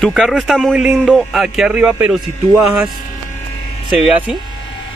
Tu carro está muy lindo aquí arriba, pero si tú bajas, ¿se ve así?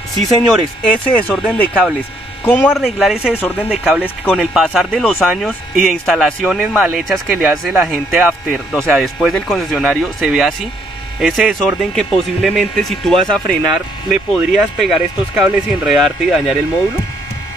Sí, señores, ese desorden de cables. ¿Cómo arreglar ese desorden de cables con el pasar de los años y de instalaciones mal hechas que le hace la gente after, o sea, después del concesionario, se ve así? Ese desorden que posiblemente si tú vas a frenar le podrías pegar estos cables y enredarte y dañar el módulo.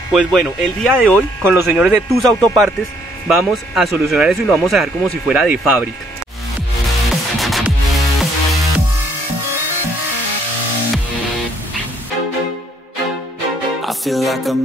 Pues bueno, el día de hoy con los señores de Tus Autopartes vamos a solucionar eso y lo vamos a dejar como si fuera de fábrica.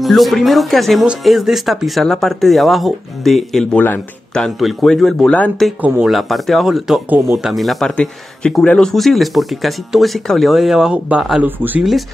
Lo primero que hacemos es destapizar la parte de abajo del volante, tanto el cuello del volante como la parte de abajo, como también la parte que cubre a los fusibles, porque casi todo ese cableado de abajo va a los fusibles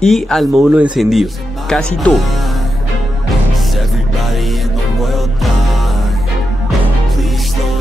y al módulo de encendido, casi todo.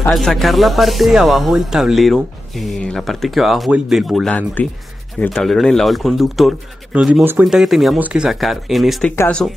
Al sacar la parte de abajo del tablero, eh, la parte que va abajo del, del volante, en el tablero en el lado del conductor, nos dimos cuenta que teníamos que sacar, en este caso,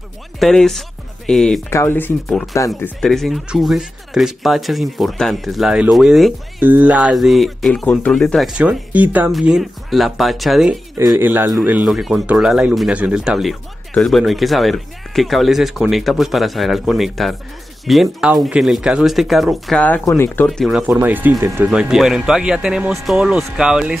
tres eh, cables importantes, tres enchufes, tres pachas importantes, la del OBD, la de el control de tracción y también la pacha de eh, lo que controla la iluminación del tablero. Entonces, bueno, hay que saber qué cable se desconecta pues para saber al conectar bien, aunque en el caso de este carro cada conector tiene una forma distinta, entonces no hay pierde. Bueno, entonces aquí ya tenemos todos los cables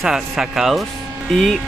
sacados y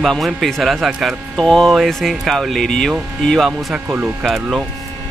vamos a empezar a sacar todo ese cablerío y vamos a colocarlo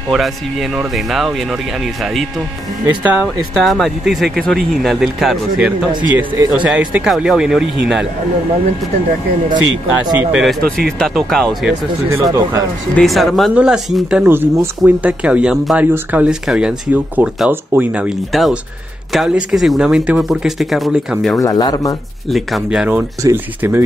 ahora sí bien ordenado, bien organizadito. Esta, esta mallita dice que es original del carro, ¿cierto? sí, es, eh, o sea, este cableado viene original. Normalmente tendría que venir así. Sí, así, pero esto sí está tocado, ¿cierto? Esto, sí se lo toca. Desarmando la cinta nos dimos cuenta que habían varios cables que habían sido cortados o inhabilitados. Cables que seguramente fue porque este carro le cambiaron la alarma, le cambiaron el sistema de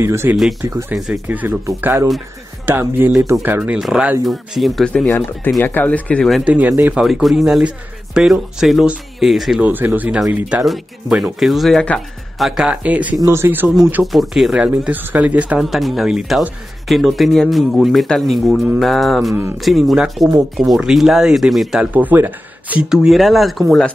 virus eléctricos, pensé que se lo tocaron, también le tocaron el radio, sí, entonces tenían, tenía cables que seguramente tenían de fábrica originales, pero se los, eh, se, los, se los inhabilitaron. Bueno, ¿qué sucede acá? Acá eh, no se hizo mucho porque realmente esos cables ya estaban tan inhabilitados que no tenían ningún metal, ninguna, mm, sí, ninguna como, como rila de, metal por fuera si tuviera las, como las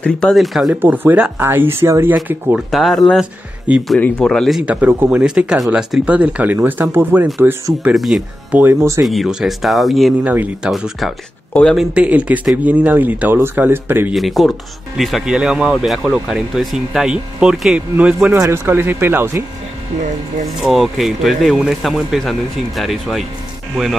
tripas del cable por fuera, ahí sí habría que cortarlas y, y borrarle cinta. Pero como en este caso las tripas del cable no están por fuera, entonces súper bien. Podemos seguir, o sea, estaba bien inhabilitados esos cables. Obviamente el que esté bien inhabilitado los cables previene cortos. Listo, aquí ya le vamos a volver a colocar entonces cinta ahí. Porque no es bueno dejar los cables ahí pelados, ¿sí? Bien, bien. Ok, entonces de una estamos empezando a encintar eso ahí. Bueno,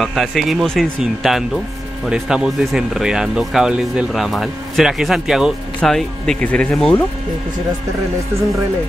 acá seguimos encintando. Ahora estamos desenredando cables del ramal. ¿Será que Santiago sabe de qué será ese módulo? ¿De qué será este relé? Este es un relé.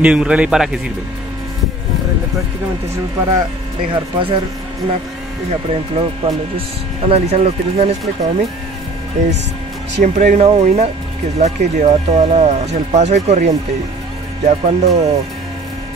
¿Y un relé para qué sirve? Un relé prácticamente sirve para dejar pasar una... O sea, por ejemplo, cuando ellos analizan lo que ellos me han explicado a mí, es siempre hay una bobina que es la que lleva toda la... O sea, el paso de corriente. Ya cuando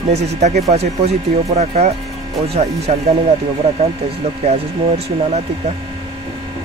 necesita que pase positivo por acá o y salga negativo por acá, entonces lo que hace es moverse una lática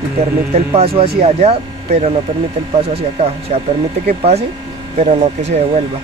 y permite el paso hacia allá, pero no permite el paso hacia acá. O sea, permite que pase, pero no que se devuelva.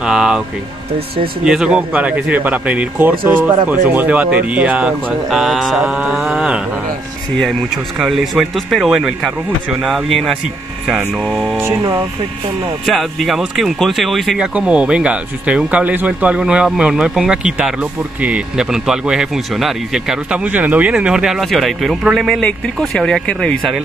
Ah, ok. Entonces, ¿Y eso como para qué sirve? ¿Para prevenir cortos, consumos de batería? ah, sí, hay muchos cables sueltos, pero bueno, el carro funciona bien así. O sea, no... Sí, no afecta nada. O sea, digamos que un consejo hoy sería como, venga, si usted ve un cable suelto algo nuevo, mejor no le ponga a quitarlo porque de pronto algo deje de funcionar. Y si el carro está funcionando bien, es mejor dejarlo así. Ahora, si tuviera un problema eléctrico, sí habría que revisar el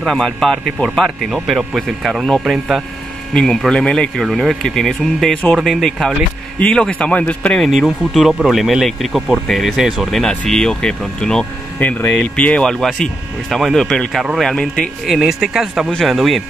ramal parte por parte, ¿no? Pero pues el carro no prenta ningún problema eléctrico, lo único que tiene es un desorden de cables y lo que estamos haciendo es prevenir un futuro problema eléctrico por tener ese desorden así o que de pronto uno enrede el pie o algo así, estamos viendo, pero el carro realmente en este caso está funcionando bien.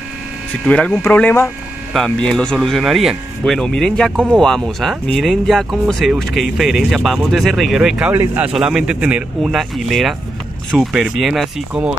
Si tuviera algún problema, también lo solucionarían. Bueno, miren ya cómo vamos, ¿ah? Miren ya cómo se... Uy, qué diferencia. Vamos de ese reguero de cables a solamente tener una hilera súper bien así como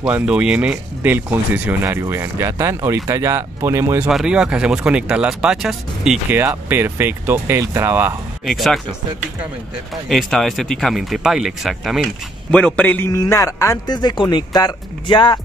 cuando viene del concesionario. Vean, ya tan, ahorita ya ponemos eso arriba, que hacemos conectar las pachas y queda perfecto el trabajo. Exacto. Estéticamente Estaba estéticamente paile, exactamente. Bueno, preliminar, antes de conectar ya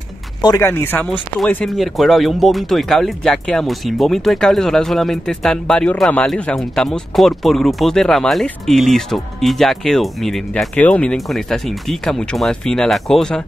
organizamos todo ese miércoles, había un vómito de cables, ya quedamos sin vómito de cables, ahora solamente están varios ramales, o sea, juntamos por, por grupos de ramales y listo, y ya quedó, miren, ya quedó, miren con esta cintica, mucho más fina la cosa,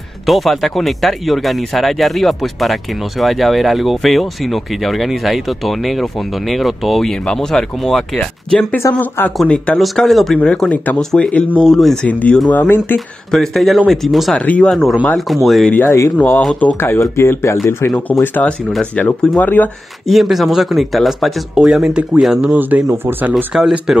Todo falta conectar y organizar allá arriba, pues para que no se vaya a ver algo feo, sino que ya organizadito, todo negro, fondo negro, todo bien. Vamos a ver cómo va a quedar. Ya empezamos a conectar los cables. Lo primero que conectamos fue el módulo encendido nuevamente, pero este ya lo metimos arriba, normal, como debería de ir, no abajo todo caído al pie del pedal del freno como estaba, sino ahora sí ya lo pusimos arriba y empezamos a conectar las pachas, obviamente cuidándonos de no forzar los cables, pero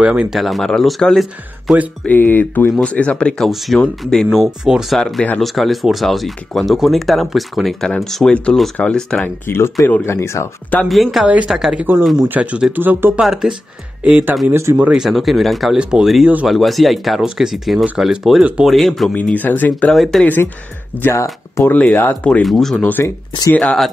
obviamente al amarrar los cables, pues eh, tuvimos esa precaución de no forzar, dejar los cables forzados y que cuando conectaran, pues conectaran sueltos los cables tranquilos pero organizados. También cabe destacar que con los muchachos de tus autopartes, eh, también estuvimos revisando que no eran cables podridos o algo así. Hay carros que sí tienen los cables podridos. Por ejemplo, mi Nissan Sentra B13 ya por la edad, por el uso, no sé, si ha, ha,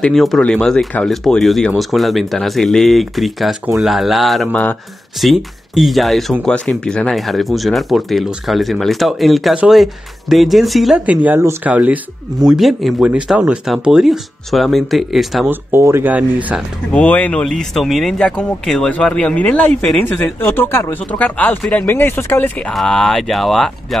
tenido problemas de cables podridos, digamos, con las ventanas eléctricas, con la alarma, ¿sí? Y ya son cosas que empiezan a dejar de funcionar porque los cables en mal estado. En el caso de, de Gensila tenía los cables muy bien, en buen estado, no estaban podridos, solamente estamos organizando. Bueno, listo, miren ya cómo quedó eso arriba, miren la diferencia, es otro carro, es otro carro. Ah, ustedes dirán, venga, estos cables que... Ah, ya va, ya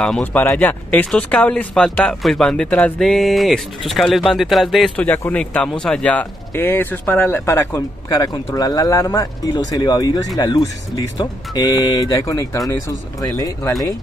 vamos para allá. Estos cables falta, pues van detrás de esto. Estos cables van detrás de esto, ya conectamos allá. Eso es para, para, para controlar la alarma y los elevavidrios y las luces, ¿listo? Eh, ya conectaron esos relay, relay.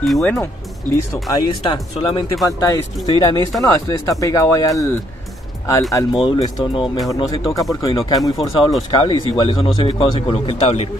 Y bueno, listo, ahí está. Solamente falta esto. Ustedes dirán, esto no, esto está pegado ahí al, al, módulo. Esto no, mejor no se toca porque hoy no quedan muy forzados los cables. Igual eso no se ve cuando se coloque el tablero.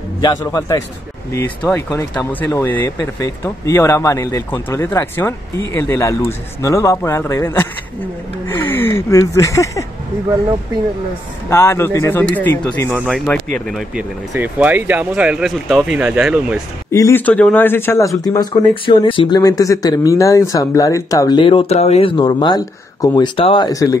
Ya solo falta esto. Listo, ahí conectamos el OBD perfecto. Y ahora van el del control de tracción y el de las luces. No los voy a poner al revés. Igual no pines los, Ah, los pines son, distintos, sí, no, no, hay, no hay pierde, no hay pierde. No hay... Se fue ahí, ya vamos a ver el resultado final, ya se los muestro. Y listo, ya una vez hechas las últimas conexiones, simplemente se termina de ensamblar el tablero otra vez, normal, como estaba, se le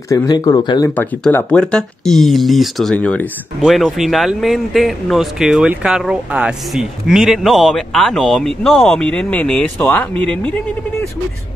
termina de colocar el empaquito de la puerta y listo, señores. Bueno, finalmente nos quedó el carro así. Miren, no, ah, no, no, mírenme en esto, ah, miren, miren, miren, miren eso, miren eso.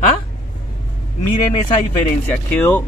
Ah, miren esa diferencia, quedó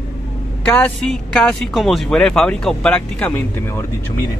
casi, casi como si fuera de fábrica o prácticamente, mejor dicho, miren.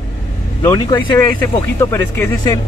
Lo único ahí se ve este poquito, pero es que ese es el,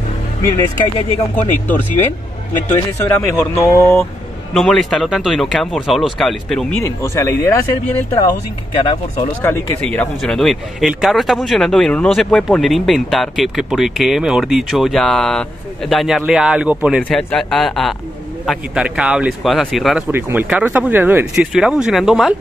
miren, es que ahí ya llega un conector, ¿sí ven? Entonces eso era mejor no, no molestarlo tanto si no quedan forzados los cables. Pero miren, o sea, la idea era hacer bien el trabajo sin que quedaran forzados los cables y que siguiera funcionando bien. El carro está funcionando bien, uno no se puede poner a inventar que, que porque quede, mejor dicho, ya dañarle algo, ponerse a, a quitar cables, cosas así raras, porque como el carro está funcionando bien, si estuviera funcionando mal,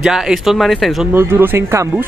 ya estos manes también son más duros en cambus.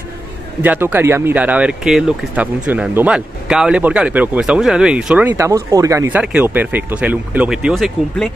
Ya tocaría mirar a ver qué es lo que está funcionando mal. Cable por cable. Pero como está funcionando bien y solo necesitamos organizar, quedó perfecto. O sea, el, objetivo se cumple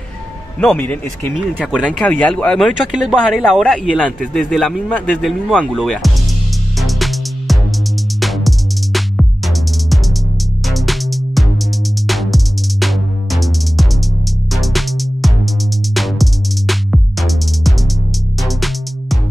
no, miren, es que miren, ¿se acuerdan que había algo? Me he dicho aquí les bajaré la hora y el antes, desde la misma, desde el mismo ángulo, vean.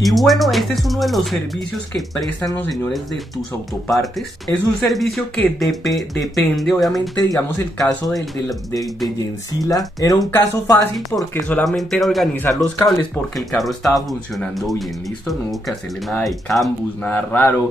Y bueno, este es uno de los servicios que prestan los señores de tus autopartes. Es un servicio que depende, obviamente, digamos el caso de, Gensila. Era un caso fácil porque solamente era organizar los cables porque el carro estaba funcionando bien, listo. No hubo que hacerle nada de cambus, nada raro.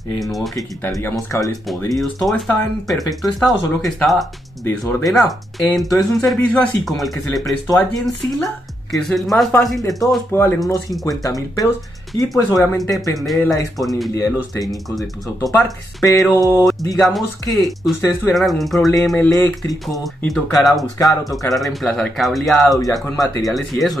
Eh, no hubo que quitar, digamos, cables podridos. Todo estaba en perfecto estado, solo que estaba desordenado. Entonces un servicio así como el que se le prestó a Gensila que es el más fácil de todos, puede valer unos 50 mil pesos y pues obviamente depende de la disponibilidad de los técnicos de tus autoparques. Pero digamos que ustedes tuvieran algún problema eléctrico y tocara buscar o tocara reemplazar cableado ya con materiales y eso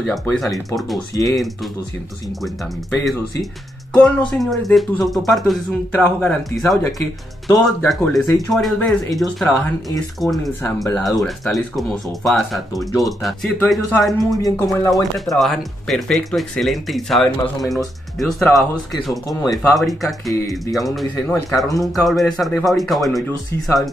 ya puede salir por 200, 250 mil pesos, ¿sí? Con los señores de tus autopartes. Es un trabajo garantizado, ya que todos, ya como les he dicho varias veces, ellos trabajan es con ensambladoras, tales como Sofasa, Toyota. Sí, todos ellos saben muy bien cómo en la vuelta trabajan perfecto, excelente y saben más o menos de esos trabajos que son como de fábrica, que digamos uno dice, no, el carro nunca va a volver a estar de fábrica. Bueno, ellos sí saben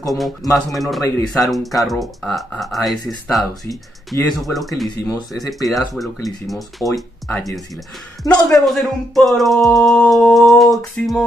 cómo más o menos regresar un carro a, a ese estado, ¿sí? Y eso fue lo que le hicimos, ese pedazo fue lo que le hicimos hoy a Jensila. Nos vemos en un próximo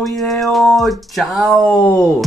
video. Chao.